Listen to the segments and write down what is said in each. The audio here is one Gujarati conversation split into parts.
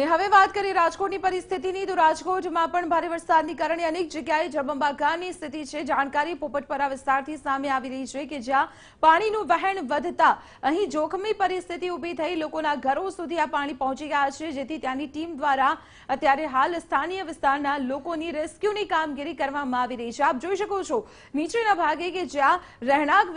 અને હવે વાત કરીએ રાજકોટની પરિસ્થિતિની, તો રાજકોટમાં પણ ભારે વરસાદને કારણે અનેક જગ્યાએ જળબંબાકારની સ્થિતિ છે. જાણકારી પોપટપરા વિસ્તારથી સામે આવી રહી છે કે જ્યાં પાણીનું વહેણ વધતા અહીં જોખમી પરિસ્થિતિ ઊભી થઈ. લોકોના ઘરો સુધી આ પાણી પહોંચી ગયા છે, જેથી ત્યાંની ટીમ દ્વારા અત્યારે હાલ સ્થાનીય વિસ્તારના લોકોની રેસ્ક્યુની કામગીરી કરવામાં આવી રહી છે. આપ જોઈ શકો છો, નીચેના ભાગે કે જ્યાં રહેણાંક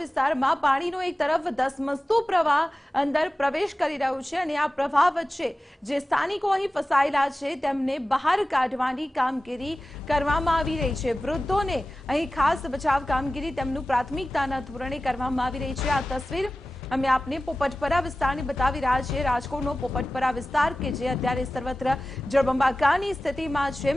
વિસ્તારમાં પાણીનો એક તરફ ધસમસતો પ્રવાહ અંદર પ્રવેશ કરી રહ્યો છે અને આ પ્રવાહ વચ્ચે જે સ્થાનિકો અહીં ફસાયેલા છે. તેમને બહાર કાઢવાની કામગીરી કરવામાં આવી રહી છે. વૃદ્ધોને અહીં ખાસ બચાવ કામગીરી તેમનું પ્રાથમિકતાના ધોરણે કરવામાં આવી રહી છે. આ તસવીર અમે આપને પોપટપરા વિસ્તારની બતાવી રહ્યા છીએ. રાજકોટનો પોપટપરા વિસ્તાર કે જે અત્યારે સર્વત્ર જળબંબાકારની સ્થિતિમાં છે.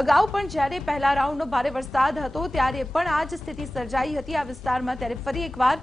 અગાઉ પણ જ્યારે પહેલા રાઉન્ડનો ભારે વરસાદ હતો, ત્યારે પણ આ જ સ્થિતિ સર્જાઈ હતી. આ વિસ્તારમાં ત્યારે ફરી એકવાર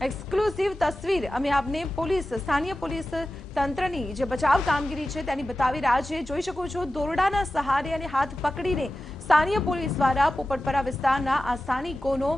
એક્સક્લુઝિવ તસવીર અમે આપને પોલીસ, સ્થાનીય પોલીસ તંત્રની જે બચાવ કામગીરી છે તેની બતાવી રહ્યા છે જોઈ શકો છો, દોરડાના સહારે અને હાથ પકડીને સ્થાનીય પોલીસ દ્વારા પોપટપરા વિસ્તારના આ સ્થાનિકોનો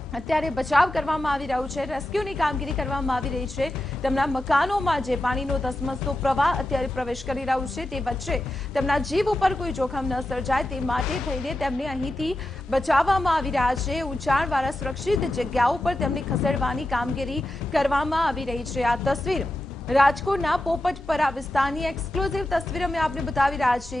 અત્યારે બચાવ કરવામાં આવી રહ્યો છે, રેસ્ક્યુની કામગીરી કરવામાં આવી રહી છે. તેમના મકાનોમાં જે પાણીનો ધસમસતો પ્રવાહ અત્યારે પ્રવેશ કરી રહ્યું છે, તે વચ્ચે તેમના જીવ ઉપર કોઈ જોખમ ન સર્જાય તે માટે થઈને તેમને અહીંથી બચાવવામાં આવી રહ્યા છે. ઊંચાણવાળા સુરક્ષિત જગ્યાઓ પર તેમને ખસેડવાની કામગીરી કરવામાં આવી રહી છે. આ તસવીર રાજકોટના પોપટપરા વિસ્તારની એક્સક્લુઝિવ તસવીર અમે આપને બતાવી રહ્યા છીએ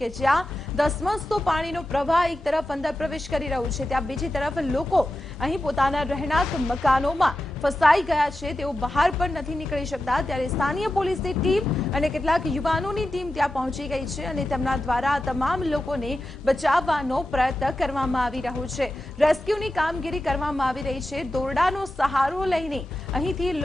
કે જ્યાં ધસમસતો પાણીનો પ્રવાહ એક તરફ અંદર પ્રવેશ કરી રહ્યું છે, ત્યાં બીજી તરફ લોકો અહીં પોતાના રહેણાંક મકાનોમાં ફસાઈ ગયા છે, તેઓ બહાર પણ નથી નીકળી શકતા. ત્યારે સ્થાનીય પોલીસની ટીમ અને કેટલાક યુવાનોની ટીમ ત્યાં પહોંચી ગઈ છે અને તેમના દ્વારા તમામ લોકોને બચાવવાનો પ્રયત્ન કરવામાં આવી રહ્યો છે. રેસ્ક્યુની કામગીરી કરવામાં આવી રહી છે. દોરડાનો સહારો લઈને અહીંથી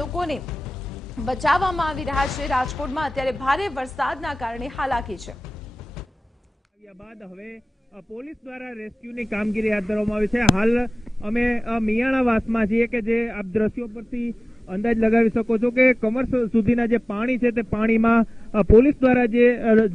લોકોને બચાવવામાં આવી રહ્યા છે. રાજકોટમાં અત્યારે ભારે વરસાદના કારણે હાલાકી છે. પોલીસ દ્વારા રેસ્ક્યુની કામગીરી હાથ ધરવામાં આવી છે. હાલ અમે મિયાણાવાસમાં મિયાણા છીએ કે જે આપ દ્રશ્યો પરથી અંદાજ લગાવી શકો છો કે કમર સુધીના જે પાણી છે તે પાણીમાં પોલીસ દ્વારા જે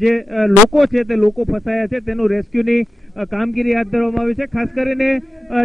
જે લોકો છે તે લોકો ફસાયા છે. તેનું રેસ્ક્યુની કામગીરી હાથ ધરવામાં આવી છે. ખાસ કરીને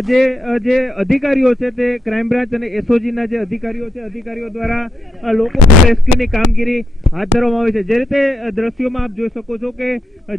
જે જે અધિકારીઓ છે તે ક્રાઇમ બ્રાન્ચ અને એસઓજીના જે અધિકારીઓ છે, અધિકારીઓ દ્વારા લોકો રેસ્ક્યુની કામગીરી હાથ ધરવામાં આવી છે. જે રીતે દ્રશ્યોમાં આપ જોઈ શકો છો કે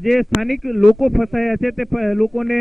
જે સ્થાનિક લોકો ફસાયા છે તે લોકોને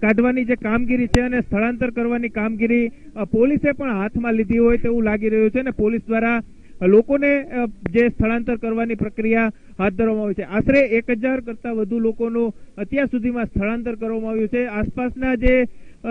કાઢવાની જે કામગીરી છે અને સ્થળાંતર કરવાની કામગીરી પોલીસે પણ હાથમાં લીધી હોય તેવું લાગી રહ્યું છે અને પોલીસ દ્વારા લોકોને જે સ્થળાંતર કરવાની પ્રક્રિયા હાથ ધરવામાં આવી છે. આશરે એક હજાર કરતા વધુ લોકોનું અત્યાર સુધીમાં સ્થળાંતર કરવામાં આવ્યું છે. આસપાસના જે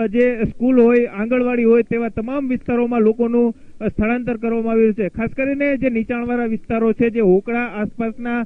જે સ્કૂલ હોય, આંગણવાડી હોય, તેવા તમામ વિસ્તારોમાં લોકોનું સ્થળાંતર કરવામાં આવ્યું છે. ખાસ કરીને જે નીચાણવાળા વિસ્તારો છે, જે હોકળા આસપાસના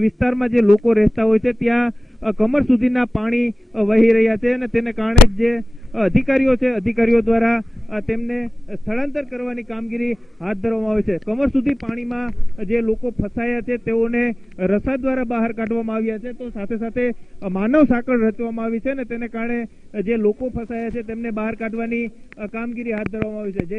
વિસ્તારમાં જે લોકો રહેતા હોય છે, ત્યાં કમર સુધીના પાણી વહી રહ્યા છે અને તેને કારણે જ અધિકારીઓ છે, અધિકારીઓ દ્વારા તેમને સ્થળાંતર કરવાની કામગીરી હાથ ધરવામાં આવે છે. કમર સુધી પાણીમાં જે લોકો ફસાયા છે, તેઓને રસા દ્વારા બહાર કાઢવામાં આવ્યા છે. તો સાથે સાથે માનવ સાંકળ રચવામાં આવી છે અને તેને કારણે જે લોકો ફસાયા છે, તેમને બહાર કાઢવાની કામગીરી હાથ ધરવામાં આવી છે. જે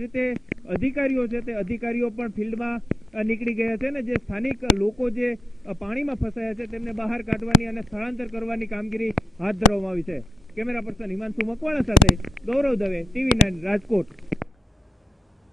રીતે અધિકારીઓ છે, તે અધિકારીઓ પણ ફિલ્ડમાં નીકળી ગયા છે અને જે સ્થાનિક લોકો જે પાણીમાં ફસાયા છે, તેમને બહાર કાઢવાની અને સ્થળાંતર કરવાની કામગીરી હાથ ધરવામાં આવી છે. કેમેરા પર્સન હિમાંશુ મકવાણા સાથે ગૌરવ દવે, ટીવી નાઇન રાજકોટ.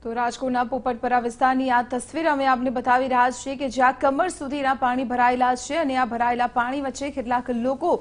તો રાજકોટના પોપટપરા વિસ્તારની આ તસવીર અમે આપને બતાવી રહ્યા છીએ કે જ્યાં કમર સુધીના પાણી ભરાયેલા છે અને આ ભરાયેલા પાણી વચ્ચે કેટલાક લોકો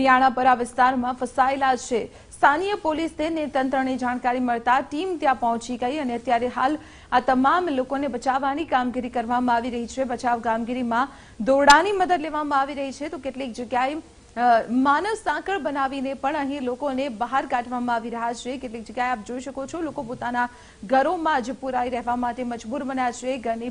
મિયાણાપરા વિસ્તારમાં ફસાયેલા છે. સ્થાનીય પોલીસને તંત્રને જાણકારી મળતા ટીમ ત્યાં પહોંચી ગઈ અને અત્યારે હાલ આ તમામ લોકોને બચાવવાની કામગીરી કરવામાં આવી રહી છે. બચાવ કામગીરીમાં દોરડાની મદદ લેવામાં આવી રહી છે. તો કેટલીક જગ્યાએ માનવ સાંકળ બનાવીને પણ અહીં લોકોને બહાર કાઢવામાં આવી રહ્યા છે. કેટલીક જગ્યાએ આપ જોઈ શકો છો, લોકો પોતાના ઘરોમાં જ પુરાઈ રહેવા માટે મજબૂર બન્યા છે. ઘરની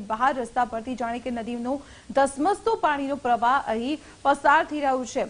બહાર રસ્તા પરથી જાણે કે નદીનો ધસમસતો પાણીનો પ્રવાહ અહીં પસાર થઈ રહ્યું છે.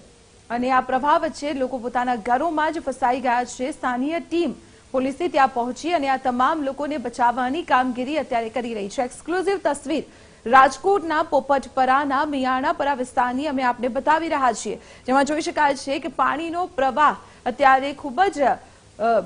અને આ પ્રવાહ વચ્ચે લોકો પોતાના ઘરોમાં જ ફસાઈ ગયા છે. સ્થાનીય ટીમ પોલીસે ત્યાં પહોંચી અને આ તમામ લોકોને બચાવવાની કામગીરી અત્યારે કરી રહી છે. એક્સક્લુઝિવ તસવીર રાજકોટના પોપટપરાના મિયાણાપરા વિસ્તારની અમે આપને બતાવી રહ્યા છીએ. જેમાં જોઈ શકાય છે કે પાણીનો પ્રવાહ અત્યારે ખૂબ જ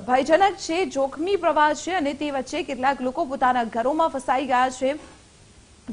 ભયજનક છે, જોખમી પ્રવાહ છે અને તે વચ્ચે કેટલાક લોકો પોતાના ઘરોમાં ફસાઈ ગયા છે.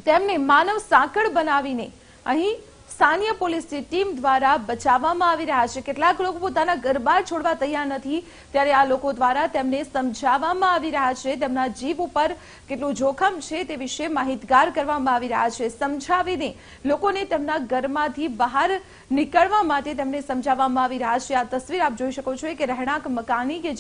તેમને માનવ સાંકળ બનાવીને અહીં સ્થાનિય પોલીસની ટીમ દ્વારા બચાવવામાં આવી રહ્યા છે. કેટલાક લોકો પોતાના ગરબા છોડવા તૈયાર નથી. ત્યારે આ લોકો દ્વારા તેમને સમજાવવામાં આવી રહ્યા છે. તેમના જીવ ઉપર કેટલું જોખમ છે તે વિશે માહિતગાર કરવામાં આવી રહ્યા છે. સમજાવીને લોકોને તેમના ઘરમાંથી બહાર નીકળવા માટે તેમને સમજાવવામાં આવી રહ્યા છે. આ તસવીર આપ જોઈ શકો છો કે રહેણાંક મકાની કે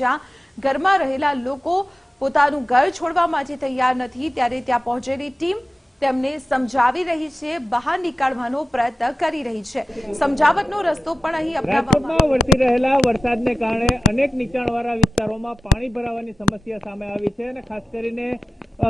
જ્યાં ઘરમાં રહેલા લોકો પોતાનું ઘર છોડવા માટે તૈયાર નથી, ત્યારે ત્યાં પહોંચેલી ટીમ તેમને સમજાવી રહી છે, બહાર નીકાળવાનો પ્રયત્ન કરી રહી છે. સમજાવટનો રસ્તો પણ અહીં અપનાવવામાં વરસી રહેલા વરસાદને કારણે અનેક નીચાણવાળા વિસ્તારોમાં પાણી ભરાવાની સમસ્યા સામે આવી છે અને ખાસ કરીને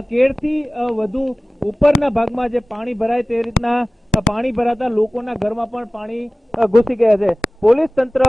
કેળથી વધુ ઉપરના ભાગમાં જે પાણી ભરાય તે રીતના પાણી ભરાતા લોકોના ઘરમાં પણ પાણી ઘૂસી ગયા છે. પોલીસ તંત્ર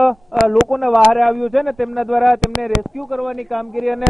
લોકોને બહાર આવ્યું છે ને તેમના દ્વારા તેમને રેસ્ક્યુ કરવાની કામગીરી અને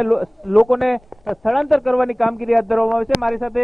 લોકોને સ્થળાંતર કરવાની કામગીરી હાથ ધરવામાં આવી છે. મારી સાથે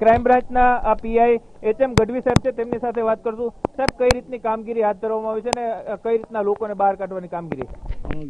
ક્રાઇમ બ્રાન્ચના પીઆઈ એચ એમ ગઢવી સાહેબ છે. તેમની સાથે વાત કરશું. સાહેબ, કઈ રીતની કામગીરી હાથ ધરવામાં આવી છે અને કઈ રીતના લોકોને બહાર કાઢવાની કામગીરી?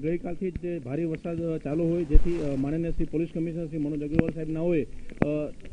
ગઈકાલથી જ ભારે વરસાદ ચાલુ હોય, જેથી માનનીય શ્રી પોલીસ કમિશનર શ્રી મનોજ અગ્રવાલ સાહેબના હોય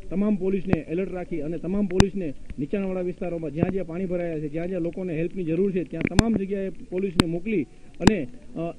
તમામ પોલીસને એલર્ટ રાખી અને તમામ પોલીસને નીચાણવાળા વિસ્તારોમાં જ્યાં જ્યાં પાણી ભરાયા છે, જ્યાં જ્યાં લોકોને હેલ્પની જરૂર છે ત્યાં તમામ જગ્યાએ પોલીસને મોકલી અને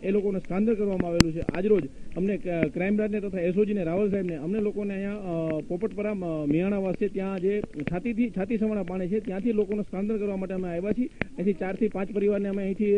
એ લોકોને સ્થાનાંતર કરવામાં આવેલું છે. આજરોજ અમને ક્રાઇમ બ્રાન્ચને તથા એસઓજીને રાવલ સાહેબને અમને લોકોને અહીંયા પોપટપરા મિયાણાવાસ છે ત્યાં જે છાતીથી છાતી સમાણા પાણી છે, ત્યાંથી લોકોને સ્થળાંતર કરવા માટે અમે આવ્યા છીએ. અહીંથી ચારથી પાંચ પરિવારને અમે અહીંથી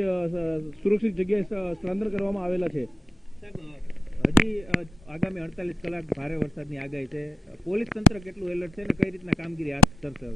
સુરક્ષિત જગ્યાએ સ્થળાંતર કરવામાં આવેલા છે. હજી આગામી અડતાલીસ કલાક ભારે વરસાદની આગાહી છે. પોલીસ તંત્ર કેટલું એલર્ટ છે અને કઈ રીતના કામગીરી હાથ ધરશે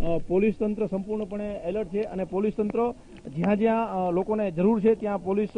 પોલીસ તંત્ર સંપૂર્ણપણે એલર્ટ છે અને પોલીસ તંત્ર જ્યાં જ્યાં લોકોને જરૂર છે ત્યાં પોલીસ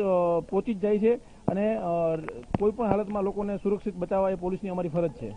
પહોંચી જ જાય છે અને કોઈપણ કોઈ પણ હાલતમાં લોકોને સુરક્ષિત બચાવવા એ પોલીસની અમારી ફરજ છે.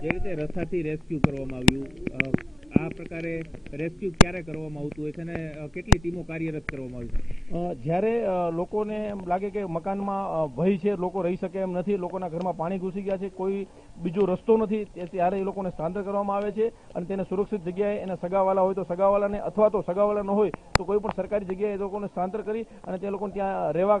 જે રીતે રસ્તાથી રેસ્ક્યુ કરવામાં આવ્યું આ પ્રકારે રેસ્ક્યુ ક્યારે કરવામાં આવતું હોય છે અને કેટલી ટીમો કાર્યરત કરવામાં આવી છે? જ્યારે લોકોને એમ લાગે કે મકાનમાં ભય છે લોકો રહી શકે એમ નથી લોકોના ઘરમાં પાણી ઘૂસી ગયા છે કોઈ બીજો રસ્તો નથી ત્યારે એ લોકોને સ્થળાંતર કરવામાં આવે છે અને તેને સુરક્ષિત જગ્યાએ એના સગાવાલા હોય તો સગાવાલાને અથવા તો સગાવાલા ન હોય તો કોઈ પણ સરકારી જગ્યાએ એ લોકોને સ્થળાંતર કરી અને તે લોકોને ત્યાં રહેવા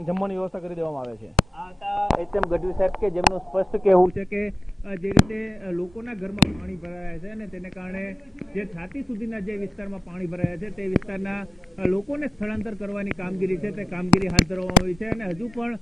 જમવાની વ્યવસ્થા કરી દેવામાં આવે છે. આ હતા ગઢવી સાહેબ કે જેમનું સ્પષ્ટ કહેવું છે કે જે રીતે લોકોના ઘરમાં પાણી ભરાયા છે અને તેને કારણે જે છાતી સુધીના જે વિસ્તારમાં પાણી ભરાયા છે, તે વિસ્તારના લોકોને સ્થળાંતર કરવાની કામગીરી છે, તે કામગીરી હાથ ધરવામાં આવી છે અને હજુ પણ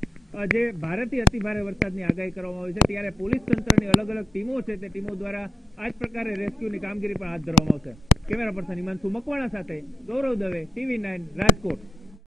જે ભારેથી અતિ ભારે વરસાદની આગાહી કરવામાં આવી છે, ત્યારે પોલીસ તંત્રની અલગ અલગ ટીમો છે, તે ટીમો દ્વારા આ જ પ્રકારે રેસ્ક્યુની કામગીરી પણ હાથ ધરવામાં આવશે. કેમેરા પર્સન હિમાંશુ મકવાણા સાથે ગૌરવ દવે, ટીવી નાઇન રાજકોટ.